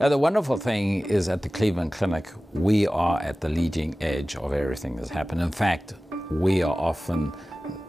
Now, the wonderful thing is at the Cleveland Clinic, we are at the leading edge of everything that's happened. In fact, we are often,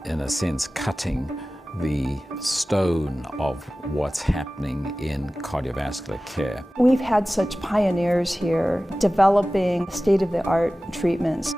in a sense, cutting the stone of what's happening in cardiovascular care. We've had such pioneers here developing state-of-the-art treatments.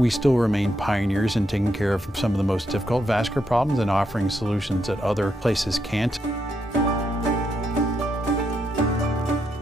We still remain pioneers in taking care of some of the most difficult vascular problems and offering solutions that other places can't.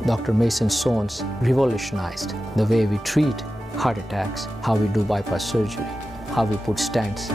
Dr. Mason Sones revolutionized the way we treat heart attacks, how we do bypass surgery, how we put stents.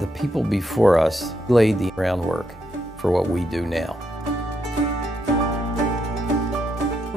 The people before us laid the groundwork for what we do now.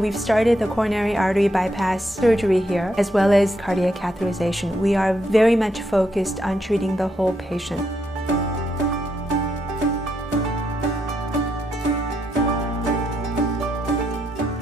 We've started the coronary artery bypass surgery here, as well as cardiac catheterization. We are very much focused on treating the whole patient.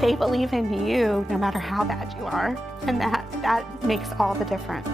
They believe in you no matter how bad you are, and that, that makes all the difference.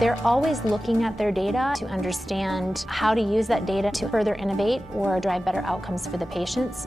They're always looking at their data to understand how to use that data to further innovate or drive better outcomes for the patients.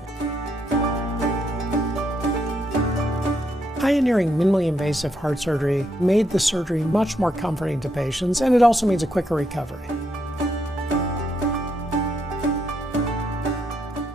Pioneering minimally invasive heart surgery made the surgery much more comforting to patients, and it also means a quicker recovery.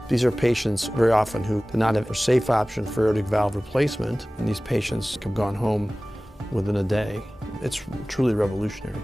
These are patients very often who do not have a safe option for aortic valve replacement, and these patients have gone home within a day. It's truly revolutionary.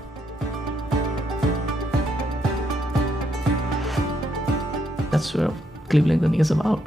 That's what Cleveland Clinic is about.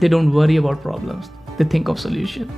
They don't worry about problems, they think of solutions.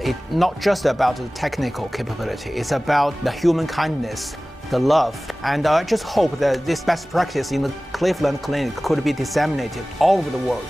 It's not just about the technical capability, it's about the human kindness, the love. And I just hope that this best practice in the Cleveland Clinic could be disseminated all over the world.